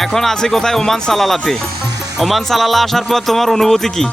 এখন আছি কোথায়? ওমান সালালাতে। ওমান সালালা আসার পর তোমার অনুভূতি কি?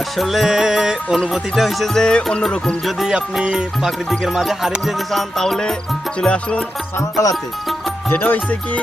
আসলে অনুভূতিটা হয়েছে যে অন্যরকম। যদি আপনি প্রাকৃতিকের মাঝে হারিয়ে যেতে চান, তাহলে চলে আসুন সালালাতে। যেটা হয়েছে কি,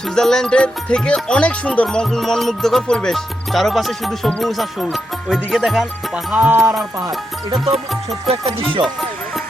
সুইজারল্যান্ডের থেকে অনেক সুন্দর মন- মনমুগ্ধকর পরিবেশ। চারপাশে শুধু সবুজ আর সবুজ। ওইদিকে দেখান, পাহাড় আর পাহাড়। এটা তো সত্য একটা দৃশ্য।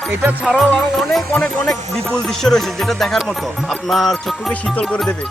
এটা ছাড়াও আরও অনেক অনেক অনেক বিপুল দৃশ্য রয়েছে যেটা দেখার মতো। আপনার চক্ষুকে শীতল করে দেবে।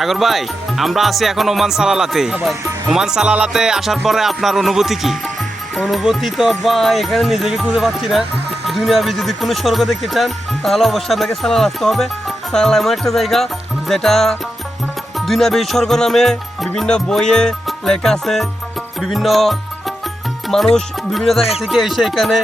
সাগর ভাই আমরা আছি এখন ওমান সালালাতে। ভাই। ওমান সালালাতে আসার পরে আপনার অনুভূতি কি? অনুভূতি তো বা এখানে নিজেকে খুঁজে পাচ্ছি না। দুনিয়াবি যদি কোনো স্বর্গ দেখতে চান তাহলে অবশ্যই আপনাকে সালাল আসতে হবে। সালাল এমন একটা জায়গা যেটা দুনিয়াবি স্বর্গ নামে বিভিন্ন বইয়ে লেখা আছে। বিভিন্ন মানুষ বিভিন্ন জায়গা থেকে এসে এখানে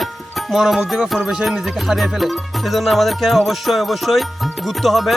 মনোমুগ্ধকর পরিবেশে নিজেকে হারিয়ে ফেলে। সেজন্য আমাদেরকে অবশ্যই অবশ্যই ঘুরতে হবে।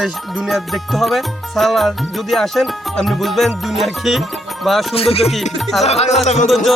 দেশ দুনিয়া দেখতে হবে। সালা যদি আসেন আপনি বুঝবেন দুনিয়া কি বা সৌন্দর্য কি। আর সৌন্দর্য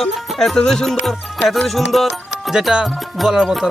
এত যে সুন্দর এত যে সুন্দর যেটা বলার মতো।